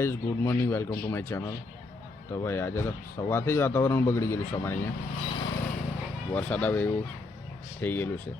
Guys, good morning, welcome to my channel. તો ભાઈ, આજે તો સવારથી જ વાતાવરણ બગડી ગયેલું છે અમારે અહીંયા. વરસાદ આવે એવું થઈ ગયેલું છે.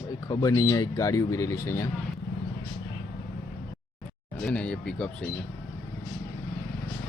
ભાઈ, ખબર નહીં અહીંયા એક ગાડી ઊભી રહેલી છે અહીંયા. ને અહીંયા પિકઅપ છે અહીંયા.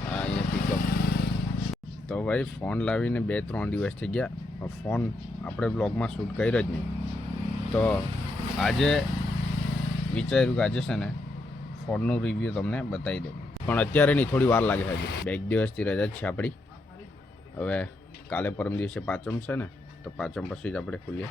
હા, અહીંયા પિકઅપ તો ભાઈ, ફોન લાવીને બે ત્રણ દિવસ થઈ ગયા. ફોન આપણે બ્લોગમાં શૂટ કર્યો જ નહીં. તો આજે વિચાર્યું કે આજે છે ને, ફોનનું રિવ્યૂ તમને બતાવી દઉં. પણ અત્યારે નહીં, થોડી વાર લાગે હજી. બે એક દિવસથી રજા જ છે આપણી. હવે કાલે પરમ દિવસે પાંચમ છે ને, તો પાંચમ પછી જ આપણે ખુલીએ.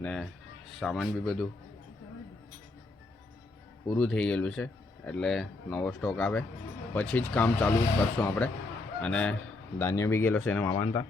ને સામાન બી બધું પૂરું થઈ ગયેલું છે, એટલે નવો સ્ટોક આવે. પછી જ કામ ચાલુ કરશું આપણે. અને ધાન્ય બી ગયેલો છે એને મામાનતા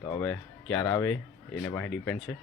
તો હવે ક્યારે આવે એને પાસે ડિપેન્ડ છે.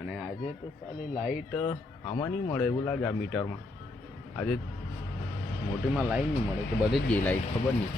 અને આજે તો સાલી લાઈટ આમાં નહીં મળે એવું લાગે આ મીટરમાં આજે મોટીમાં લાઈટ નહીં મળે કે બધે જ ગઈ લાઈટ ખબર નહીં.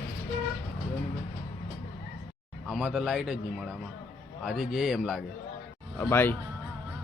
આમાં તો લાઈટ જ નહીં મળે આમાં. આજે ગઈ એમ લાગે. ભાઈ,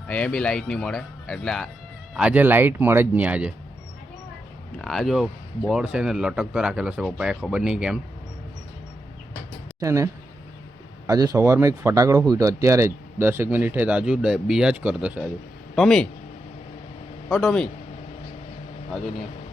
અહીંયા બી લાઈટ નહીં મળે, એટલે આજે લાઈટ મળે જ નહીં આજે. આ જો બોર્ડ છે ને, લટકતો રાખેલો છે પપ્પાએ, ખબર નહીં કેમ. છે ને, આજે સવારમાં એક ફટાકડો ફૂટ્યો, અત્યારે જ દસેક મિનિટ થઈ આજુ ડ- જ કરતો છે આજુ. ટોમી! ઓ ટોમી! આજુ નહીં.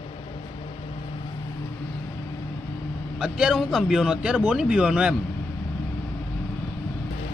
અત્યારે હું કેમ બીવાનો અત્યારે બહુ નહીં બીવાનો એમ.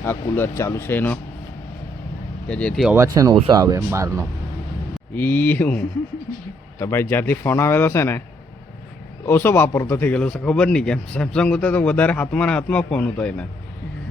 આ કુલર ચાલુ છે એનો, કે જેથી અવાજ છે ને ઓછો આવે એમ બહારનો. ઈ હું તો ભાઈ જ્યારથી ફોન આવેલો છે ને, ઓછો વાપરતો થઈ ગયેલો છે, ખબર નહીં કેમ. સેમસંગ ઉતર તો વધારે હાથમાં હાથમાં ફોન હતો એને.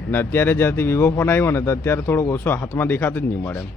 ને અત્યારે જ્યારથી વિવો ફોન આવ્યો ને, તો અત્યારે થોડોક ઓછો હાથમાં દેખાતો જ નહીં મળે એમ.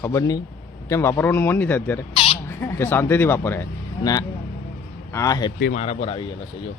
ખબર નહીં કેમ વાપરવાનું મન નહીં થાય અત્યારે, કે શાંતિથી વાપરાય. ના આ હેપી મારા પર આવી ગયેલો છે, જો.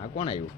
આ કોણ આવ્યું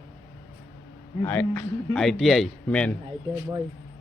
આઈટીઆઈ મેન.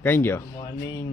કઈ ગયો? મોર્નિંગ.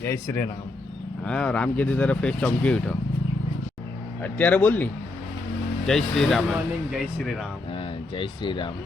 જય શ્રી રામ હા રામ કીધું તારે ફેસ ચમકી ઉઠો અત્યારે બોલની. જય શ્રી રામ મોર્નિંગ જય શ્રી રામ હા જય શ્રી રામ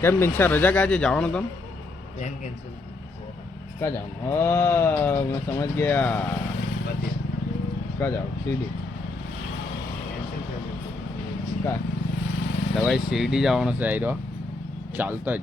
કેમ બિનસા રજા કાજે જવાનો તો પ્લાન કેન્સલ કા જવાનું હા મેં સમજ ગયા. કા જાવ? શિરડી કા? દવાઈ શિરડી જવાનો છે આયરો. ચાલતો જ.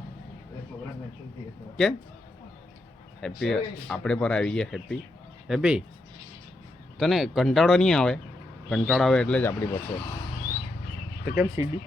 કેમ? હેપી આપણે પર આવી ગયા હેપી હેપી તને કંટાળો નહીં આવે? કંટાળો આવે એટલે જ આપણી પાસે. તો કેમ શિરડી?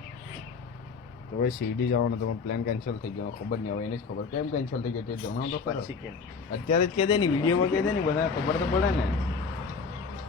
તો ભાઈ શિરડી જવાનો તો પ્લાન કેન્સલ થઈ ગયો. ખબર નહીં હવે એને જ ખબર. કેમ કેન્સલ થઈ ગયો? તે જણાવ તો પછી કેમ? અત્યારે જ કહી દે ને વિડીયોમાં કહી દે ને બધા ખબર તો પડે ને.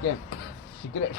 કેમ? સિક્રેટ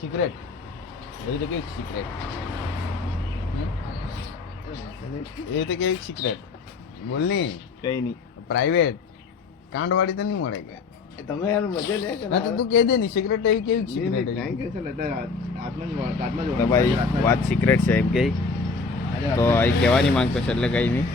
સિક્રેટ એ તો કેવી સિક્રેટ એ તો કેવી સિક્રેટ બોલની કઈ નહીં. પ્રાઇવેટ કાંડવાળી તો નહીં મળે કે? તમે યાર મજા લે કે ના તો તું કહી દે ની સિક્રેટ એવી કેવી સિક્રેટ નહીં કે છે લેતા આત્મા જ આત્મા જ ભાઈ વાત સિક્રેટ છે એમ કે તો અહીં કહેવા નહીં માંગતો છે એટલે કંઈ નહીં.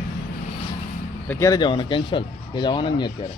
તો ક્યારે જવાનું? કેન્સલ કે જવાના જ નહીં અત્યારે?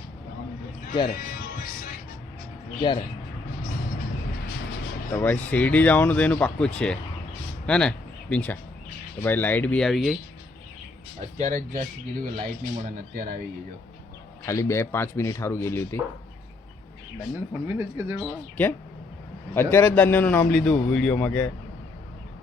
ક્યારે? ક્યારે? તો ભાઈ શિરડી જવાનું તો એનું પાક્કું જ છે. હે ને પિંછા તો ભાઈ લાઇટ બી આવી ગઈ. અત્યારે જ જસ્ટ કીધું કે લાઇટ નહીં મળે ને અત્યારે આવી ગઈ જો. ખાલી બે પાંચ મિનિટ સારું ગયેલી હતી. બંને ફોન બી નથી કે? કેમ અત્યારે જ દાન્યાનું નામ લીધું વિડીયોમાં કે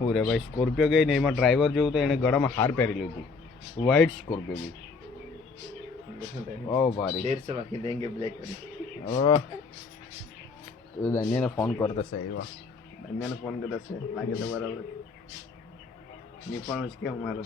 હું રે ભાઈ સ્કોર્પિયો ગઈ ને એમાં ડ્રાઈવર જોયું તો એણે ગળામાં હાર પહેરેલી હતી. વ્હાઇટ સ્કોર્પિયો બી. ઓ ભારી. દેડસો બાકી દેંગે બ્લેક કરી તો દાન્યાને ફોન કરતો છે એવા. બંનેને ફોન કરતા છે લાગે તો બરાબર. નિપાણું જ કેમ મારો?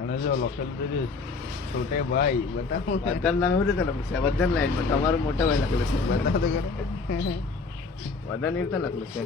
એને જો લોકલ તો છોટે ભાઈ બતાવો વતન નામ એવું રીતે લખેલું છે? લાઈન પર. તમારો મોટા ભાઈ લખેલું છે. બતાવો તો કરો બધાને એવી રીતે લખેલું છે?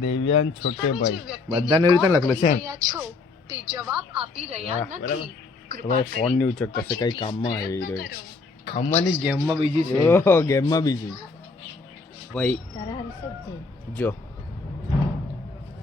દેવ્યાન છોટે ભાઈ. બધાને એવી રીતે લખેલું છે? તે જવાબ આપી રહ્યા નથી. તમારે ફોન નહીં ઉચક છે કઈ કામમાં આવી રહ્યો ખમ્માની ગેમમાં બીજી છે. ઓહો ગેમમાં બીજી. ભાઈ જો.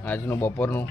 આજનું બપોરનું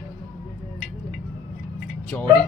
ચોળી.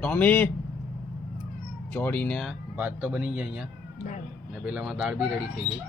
ટોમી. ચોળીને ભાત તો બની ગયા અહીંયા. ને પેલામાં દાળ બી રેડી થઈ ગઈ.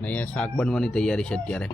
ને અહીંયા શાક બનવાની તૈયારી છે અત્યારે.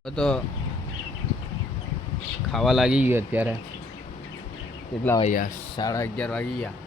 હવે તો ખાવા લાગી ગયું અત્યારે. કેટલા વાગ્યા? સાડા અગિયાર વાગી ગયા.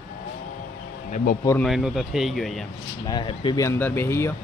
ને બપોરનું એનું તો થઈ ગયું અહીંયા હેપી બી અંદર બેસી ગયો.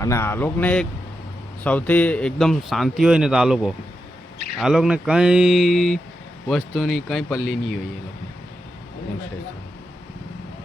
અને આલોકને એક સૌથી એકદમ શાંતિ હોય ને તો આલોકો આલોકને કંઈ વસ્તુની કંઈ પલ્લી નહીં હોય એ લોકો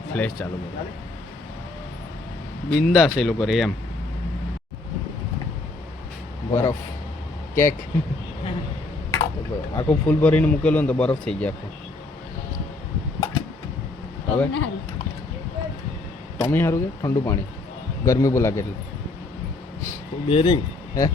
ફ્લેશ ચાલુ કરે. બિંદાસ એ લોકો રે એમ. બરફ. કેક. આખું ફૂલ ભરીને મૂકેલું ને તો બરફ થઈ ગયા આખું. હવે? ટોમી સારું કે? ઠંડુ પાણી. ગરમી બહુ લાગે એટલે. બેરિંગ હે?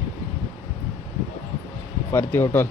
ફરતી હોટલ.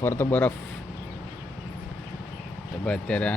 ફરતો બરફ. તો અત્યારે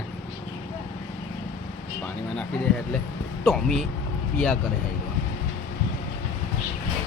પાણીમાં નાખી દે એટલે ટોમી પિયા કરે હે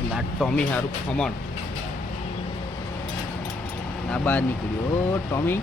ના ટોમી સારું ખમણ ના બહાર નીકળ્યો. ટોમી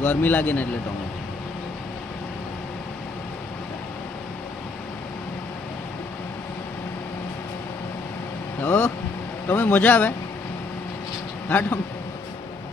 ગરમી લાગે ને એટલે ટોમી તો તમે મજા આવે. હા ટમ.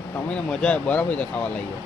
ટોમીને મજા આવે બરફ હોય તો ખાવા લાગ્યો.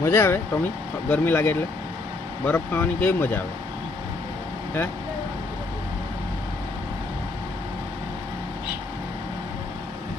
મજા આવે ટોમી. ગરમી લાગે એટલે. બરફ ખાવાની કેવી મજા આવે? હે?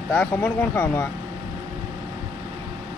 તા ખમણ કોણ ખાવાનું આ?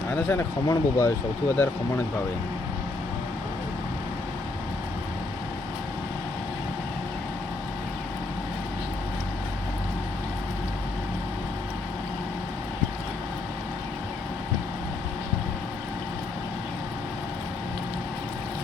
આને છે ને ખમણ બહુ ભાવે સૌથી વધારે ખમણ જ ભાવે.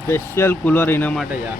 સ્પેશિયલ કુલર એના માટે યાર.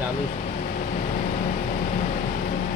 ચાલુ છે.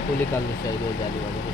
ખુલ્લી કાલની સાઈડ હોય જાલી વગેરે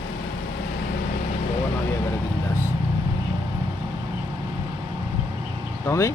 પવન આવ્યા કરે બિંદાસ. તમે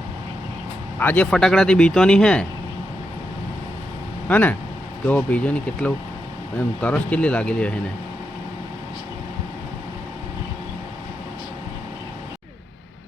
આજે ફટાકડાથી બીતો નહીં હે. હે ને? તો પીજો ને કેટલો, એમ તરસ કેટલી લાગેલી હોય એને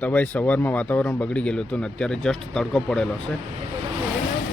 તો ભાઈ સવારમાં વાતાવરણ બગડી ગયેલું હતું ને અત્યારે જસ્ટ તડકો પડેલો છે.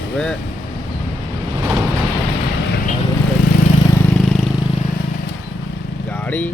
હવે ગાડી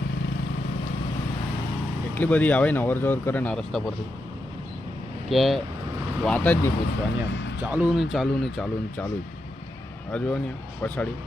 એટલી બધી આવે ને અવરજવર કરે ને આ રસ્તા પરથી કે વાત જ નહીં પૂછવાની એમ ચાલુ ને ચાલુ ને ચાલુ ને ચાલુ. જ આ જુઓ ને પછાડી.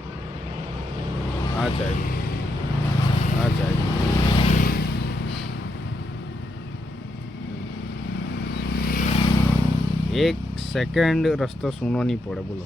હા ચાય આ ચાય એક સેકન્ડ રસ્તો સૂનો નહીં પડે, બોલો.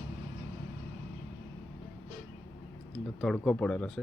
તડકો પડે રહેશે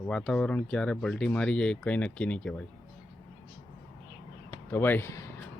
વાતાવરણ ક્યારે પલટી મારી જાય એ કંઈ નક્કી નહીં કહેવાય. તો ભાઈ,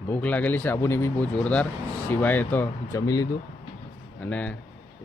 ભૂખ લાગેલી છે આબુની બી બહુ જોરદાર. સિવાય તો જમી લીધું. અને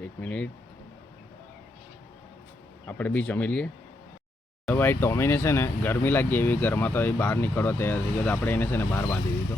એક મિનિટ. આપણે બી જમી લઈએ. તો ભાઈ, ટોમીને છે ને ગરમી લાગી એવી, ઘરમાં તો એ બહાર નીકળવા તૈયાર થઈ ગયો આપણે એને છે ને બહાર બાંધી દીધો.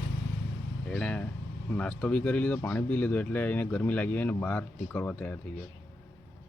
એણે નાસ્તો બી કરી લીધો, પાણી પી લીધું, એટલે એને ગરમી લાગી હોય ને બહાર નીકળવા તૈયાર થઈ ગયો.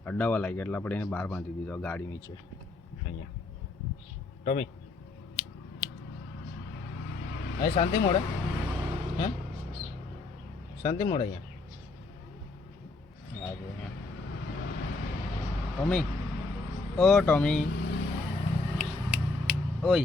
અડ્ડાવા લાગ્યા, એટલે આપણે એને બહાર બાંધી દીધો ગાડી નીચે, અહીંયા. ટોમી. અહીં શાંતિ મળે? હે? શાંતિ મળે અહીંયા? ટોમી. ઓ, ટોમી. ઓય.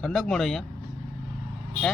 ઠંડક મળે અહીંયા? હે?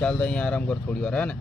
ચાલ તો અહીંયા આરામ કર થોડી વાર, હે ને?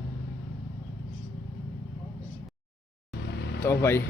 તો ભાઈ,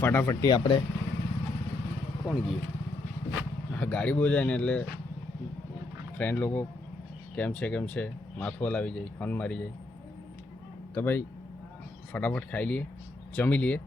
ફટાફટથી આપણે કોણ ગયું? હા, ગાડી બહુ જાય ને એટલે ફ્રેન્ડ લોકો કેમ છે કેમ છે, માથું હલાવી જાય ફોન મારી જાય. તો ભાઈ, ફટાફટ ખાઈ લઈએ, જમી લઈએ,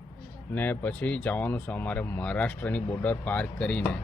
ને પછી જવાનું છે અમારે મહારાષ્ટ્રની બોર્ડર પાર કરીને.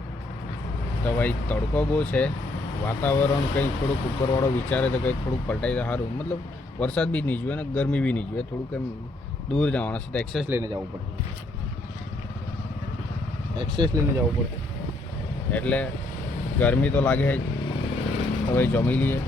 તો ભાઈ, તડકો બહુ છે. વાતાવરણ કંઈ થોડુંક ઉપરવાળો વિચારે તો કંઈક થોડુંક પલટાઈ તો સારું. મતલબ વરસાદ બી નહીં જોઈએ અને ગરમી બી નહીં જોઈએ થોડુંક એમ દૂર જવાના છે તો એક્સેસ લઈને જવું પડે. એક્સેસ લઈને જવું પડે. એટલે ગરમી તો લાગે જ. હવે જમી લઈએ,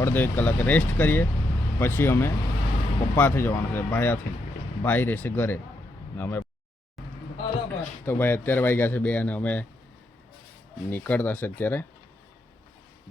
અડધો એક કલાક રેસ્ટ કરીએ, પછી અમે પપ્પાથી જવાના છે ભાયાથી ભાઈ રહેશે ઘરે. અમે તો ભાઈ અત્યારે વાગ્યા છે બે અને અમે નીકળતા છે અત્યારે.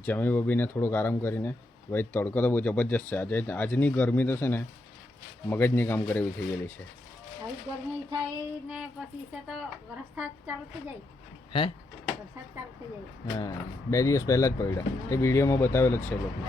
જમી બબીને થોડુંક આરામ કરીને. ભાઈ તડકો તો બહુ જબરજસ્ત છે. આજે આજની ગરમી તો છે ને મગજની કામ કરે એવી થઈ ગયેલી છે. ગરમી થાય ને પછી છે તો વરસાદ ચાલુ થઈ જાય. હે? વરસાદ ચાલુ થઈ જાય. હા બે દિવસ પહેલાં જ પડ્યા. એ વિડીયોમાં બતાવેલો જ છે લોકો.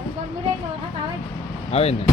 આવે ને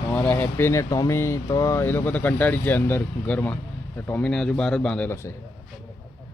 તમારા હેપી ને ટોમી તો એ લોકો તો કંટાળી છે અંદર ઘરમાં. તો ટોમીને હજુ બહાર જ બાંધેલો છે.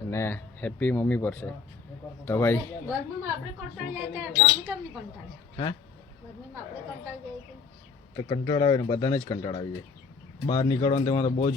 ને હેપી મમ્મી પર છે. તો ભાઈ. ગરમીમાં આપણે કંટાળી જાય તો ટોમી કેમ નહીં કંટાળે. હા? ગરમીમાં આપણે કંટાળી જાય તો. કંટાળ આવે ને બધાને જ કંટાળ આવી જાય. બહાર નીકળવાનું તેમાં તો બહુ જ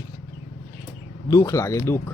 દુઃખ લાગે દુઃખ.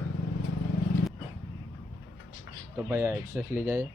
તો ભાઈ આ એક્સેસ લઈ જાય.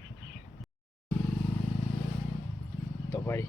તો ભાઈ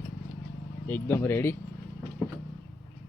એકદમ રેડી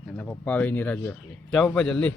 અને પપ્પા આવે એની રાહ જોયા જાઓ પપ્પા જલ્દી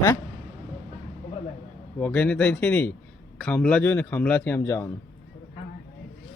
હે વગેની ત્યાંથી નહીં ખાંભલા જોઈ ને ખાંભલાથી આમ જવાનું.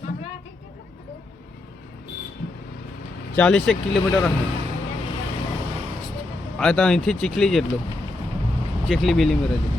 હમણાંથી કેટલું ચાલીસેક કિલોમીટર હશે. આ તો અહીંથી ચીખલી જેટલું. ચીખલી બિલીમીટર છે.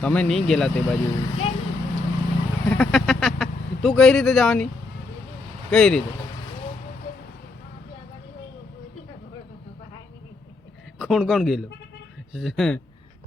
તમે નહીં ગયેલા તે બાજુ? તું કઈ રીતે જવાની? કઈ રીતે? કોણ કોણ ગયેલું?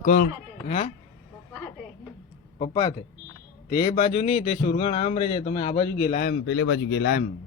કોણ? હા? પપ્પા હાથે. પપ્પા હાથે? તે બાજુ નહીં તે સુરગણ આમ રહે છે. તમે આ બાજુ ગયેલા એમ પેલે બાજુ ગયેલા એમ.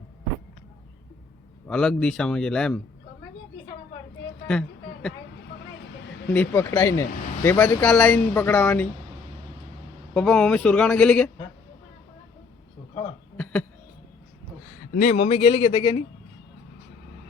અલગ દિશામાં ગયેલા એમ. ગમે તે દિશામાં પડશે એક બાજુથી તો લાઈનથી પકડાઈ દીધી. નહીં પકડાય ને. તે બાજુ કા લાઈન પકડાવાની? પપ્પા મમ્મી સુરગાણા ગયેલી કે? નહીં મમ્મી ગયેલી કે તે કે નહીં?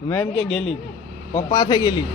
મેં એમ કે ગયેલી. પપ્પા હાથે ગયેલી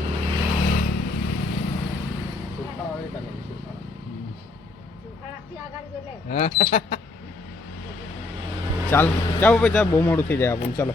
સુખાડાથી આગળ ગયેલે. હા. ચાલ ચાલ ભાઈ, ચાલ, બહુ મોડું થઈ જાય આપણને ચાલો.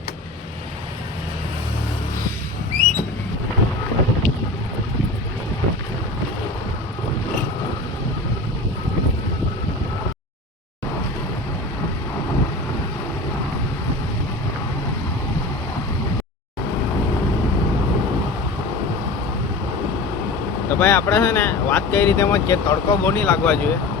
તો ભાઈ, આપણે છે ને વાત કઈ રીતે કે તડકો બહુ નહીં લાગવા જોઈએ.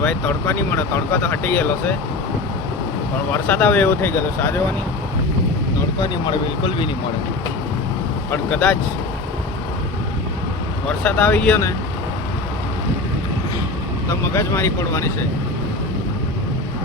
ભાઈ તડકો નહીં મળે. તડકો તો હટી ગયેલો છે. પણ વરસાદ આવે એવું થઈ ગયેલો સાજવાની તડકો નહીં મળે, બિલકુલ બી નહીં મળે. પણ કદાચ વરસાદ આવી ગયો ને, તો મગજ મારી પડવાની છે.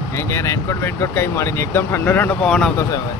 કારણ કે રેનકોટ વેનકોટ કંઈ મળે નહીં. એકદમ ઠંડો ઠંડો પવન આવતો છે હવે.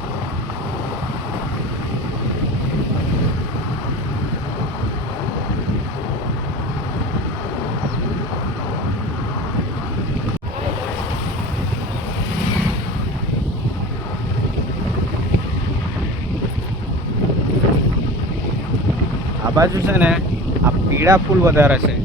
આ બાજુ છે ને, આ પીળા ફૂલ વધારે છે.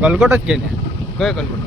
ગલગોટ જ કે ને? કયો ગલગોટ?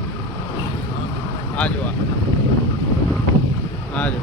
આ જો. આ. જો.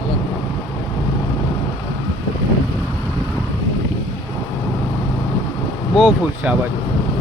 બહુ ફૂલ છે આ બાજુ.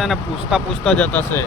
છે ને પૂછતા પૂછતા જતા છે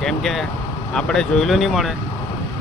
કેમ કે આપણે જોયેલું નહીં મળે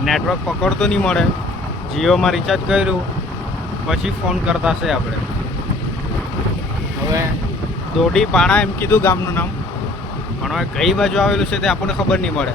નેટવર્ક પકડતું નહીં મળે, જીઓમાં રિચાર્જ કર્યું, પછી ફોન કરતા છે આપણે. હવે દોડી પાણા એમ કીધું ગામનું નામ, પણ હવે કઈ બાજુ આવેલું છે તે આપણને ખબર નહીં મળે.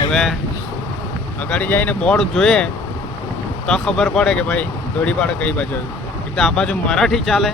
હવે અગાડી જઈને બોર્ડ જોઈએ, તો ખબર પડે કે ભાઈ દોડીપાડે કઈ બાજુ આવ્યું. એક તો આ બાજુ મરાઠી ચાલે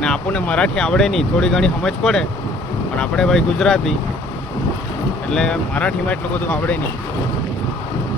ને આપણને મરાઠી આવડે નહીં. થોડી ઘણી સમજ પડે પણ આપણે ભાઈ ગુજરાતી એટલે મરાઠીમાં એટલું બધું આવડે નહીં.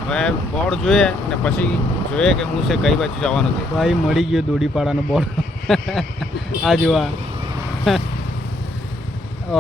હવે બોર્ડ જોઈએ ને પછી જોઈએ કે હું છે કઈ બાજુ જવાનું છે. ભાઈ મળી ગયો દોડીપાડાનો બોર્ડ. આ જોવા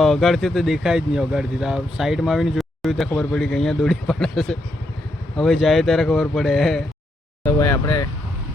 અગાડથી તો દેખાય જ નહીં અગાડથી તો. આ સાઈડમાં આવીને જોયું તો ખબર પડી કે અહીંયા દોડીપાડા છે. હવે જાય ત્યારે ખબર પડે. તો ભાઈ આપણે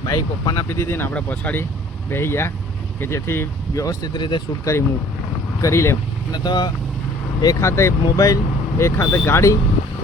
બાઈક પપ્પાને આપી દીધી ને આપણે પછાડી. બેસી ગયા કે જેથી વ્યવસ્થિત રીતે શૂટ કરી મૂવ કરી લેમ. એટલે તો એક હાથે મોબાઈલ, એક હાથે ગાડી,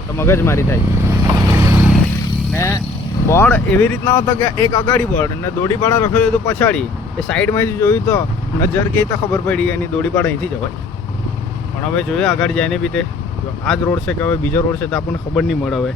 તો મગજમારી થાય. ને બોર્ડ એવી રીતના હતો કે એક અગાડી બોર્ડ અને દોડીપાડા લખેલું હતું પછાડી. એ સાઈડમાંથી જોયું તો નજર ગઈ તો ખબર પડી એની દોડીપાડા અહીંથી જવાય પણ હવે જોઈએ આગળ જઈને બી તે આ જ રોડ છે કે હવે બીજો રોડ છે તો આપણને ખબર નહીં મળે હવે.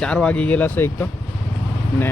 ચાર વાગી ગયેલા છે એક તો. ને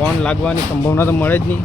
ફોન લાગવાની સંભાવના તો મળે જ નહીં.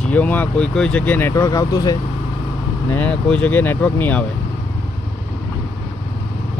જીઓમાં કોઈ કોઈ જગ્યાએ નેટવર્ક આવતું છે ને કોઈ જગ્યાએ નેટવર્ક નહીં આવે.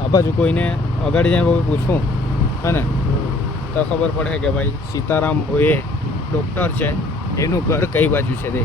આ બાજુ કોઈને અગાડી જઈને કોઈ પૂછવું, હે ને? તો ખબર પડે કે ભાઈ સીતારામ એ ડૉક્ટર છે, એનું ઘર કઈ બાજુ છે તે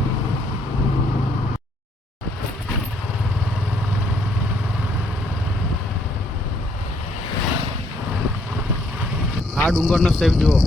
આ ડુંગરનો સેફ જુઓ.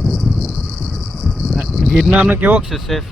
ગિરનારનો કેવો છે? સેફ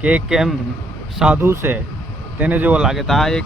કે કેમ સાધુ છે તેને જેવો લાગે. તો આ એક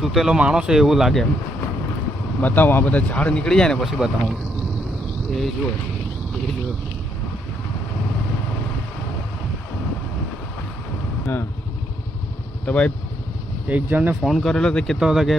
સૂતેલો માણસ છે એવું લાગે એમ. બતાવું આ બધા ઝાડ નીકળી જાય ને પછી બતાવું. એ જુઓ એ જુઓ. હા. તો ભાઈ એક જણને ફોન કરેલો તો કહેતો હતો કે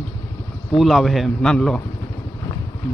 પુલ આવે એમ નાનલો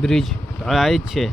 બ્રિજ આ જ છે.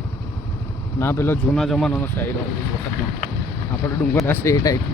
ના પેલો જૂના જમાનાનો શાયરો વખતનો આપણે ડુંગર હશે એ ટાઈપ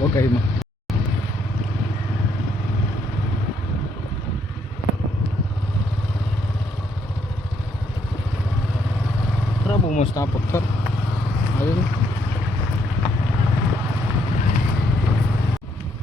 વકાઈમાં પથ્થર બહુ મસ્ત આ પથ્થર આવે છે.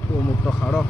બહુ મોટો ખાડો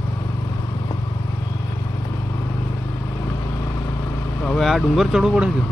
તો હવે આ ડુંગર ચડવું પડે કે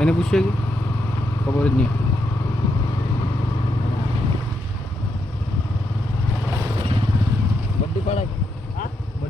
એને પૂછીએ કે ખબર જ નહીં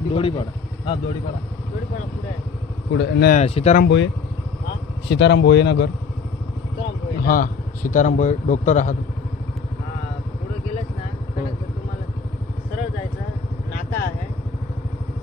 દોડીપાડા હા દોડીપાડા દોડીપાડા કુડે કુડે ને સીતારામ ભોઈએ હા સીતારામ ભોયેના ઘર સીતારામ ભોઈએ હા સીતારામ ભોઈએ डॉक्टर आहात हा पुढे गेलेच ना तर तुम्हाला सरळ जायचं नाका आहे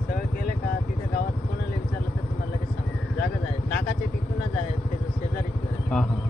सरळ गेले का तिथे गावात कोणाला विचारलं तर तुम्हाला लगेच सांगतो जागाच आहे नाकाच्या तिथूनच आहे त्याचं शेजारीच घर हां हां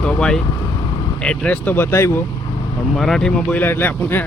તો ભાઈ એડ્રેસ તો બતાવ્યું મરાઠીમાં બોલ્યા એટલે આપણને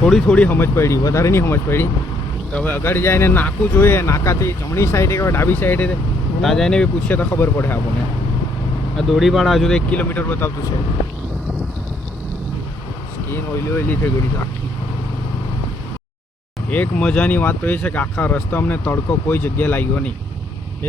થોડી થોડી સમજ પડી, વધારે નહીં સમજ પડી. તો હવે આગળ જઈને નાકું જોઈએ, નાકાથી જમણી સાઈડે કે ડાબી સાઈડે ત્યાં જઈને બી પૂછીએ તો ખબર પડે આપણને. આ દોડીપાડા હજુ એક કિલોમીટર બતાવતું છે. સ્કીન ઓઇલી ઓઇલી થઈ ગઈ આખી. એક મજાની વાત તો એ છે કે આખા રસ્તા અમને તડકો કોઈ જગ્યાએ લાગ્યો નહીં.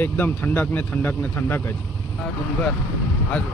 એકદમ ઠંડક ને ઠંડક ને ઠંડક જ. આ ડુંગર આ જો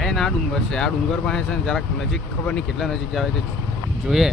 મેન આ ડુંગર છે. આ ડુંગર પાસે છે ને જરાક નજીક ખબર નહીં કેટલા નજીક આવે તે જોઈએ.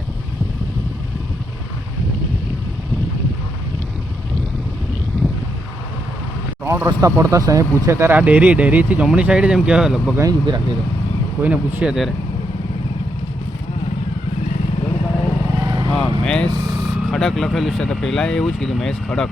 ત્રણ રસ્તા પડતા છે. પૂછે ત્યારે આ ડેરી, ડેરીથી જમણી સાઈડ જેમ કહેવાય. લગભગ અહીં જ ઊભી રાખી દો કોઈને પૂછીએ ત્યારે. હા, મેસ ખડક લખેલું છે. તો પહેલાં એવું જ કીધું, મેસ ખડક.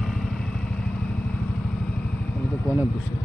તો કોને પૂછે?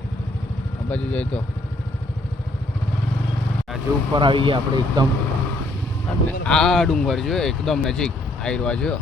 આ બાજુ જાય તો. આજે ઉપર આવી ગયા આપણે એકદમ. આ ડુંગર જો એકદમ નજીક આયરવા જોયો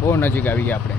બહુ નજીક આવી ગયા આપણે.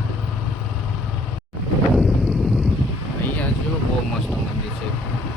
અહીંયા જો બહુ મસ્ત મંદિર છે,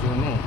જૂનું.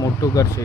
મોટું ઘર છે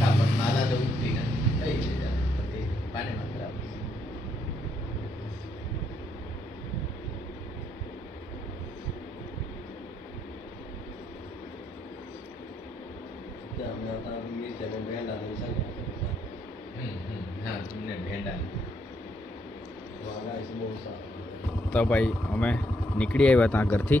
તો ભાઈ, અમે નીકળી આવ્યા ત્યાં ઘરથી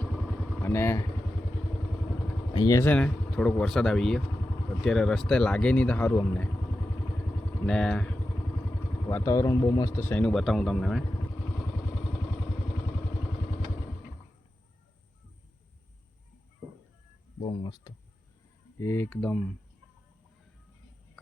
અને અહીંયા છે ને થોડોક વરસાદ આવી ગયો. અત્યારે રસ્તે લાગે નહીં તો સારું અમને. ને વાતાવરણ બહુ મસ્ત છે, એનું બતાવું તમને મેં બહુ મસ્ત. એકદમ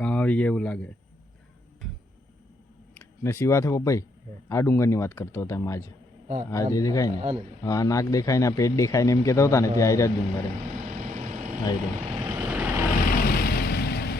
કાં આવી ગયા એવું લાગે. ને શિવા થો ભાઈ આ ડુંગરની વાત કરતો હતા એમ આજ. આ જે દેખાય ને? હા નાક દેખાય ને આ પેટ દેખાય ને એમ કહેતા હતા ને ત્યાં આયરા ડુંગર એમ. આયરો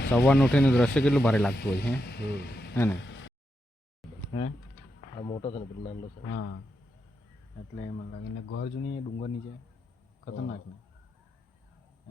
સવારનું ઉઠીને દ્રશ્ય કેટલું ભારે લાગતું હોય છે હે? ને? હે? આ મોટો છે ને પેલો નાનો છે. હા. એટલે એમ લાગે. ને ઘર જૂની એ ડુંગર નીચે ખતરનાક ને?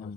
એમ.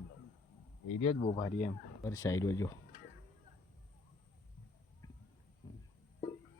એરિયા જ બહુ ભારી એમ. પર સાઈડ જો.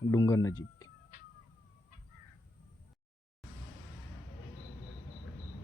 ડુંગર નજીક.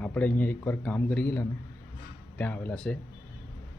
આપણે અહીંયા એકવાર કામ કરી ગયેલા ને, ત્યાં આવેલા છે.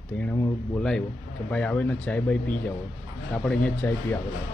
તો એણે હું બોલાવ્યો કે ભાઈ આવે ને ચાય બાય પી જાઓ. તો આપણે અહીંયા ચાય પી આવેલા.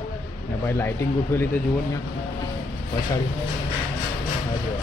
ને ભાઈ લાઇટિંગ ગોઠવેલી તો જુઓ ને પછાડી. હા જુઓ.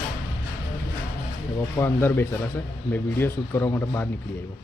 પપ્પા અંદર બેસેલા છે. મેં વીડિયો શૂટ કરવા માટે બહાર નીકળી આવ્યો.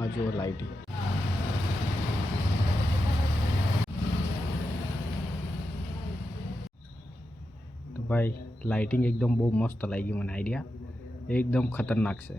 આ જુઓ લાઇટિંગ ભાઈ લાઇટિંગ એકદમ બહુ મસ્ત લાગી મને આઈડિયા એકદમ ખતરનાક છે.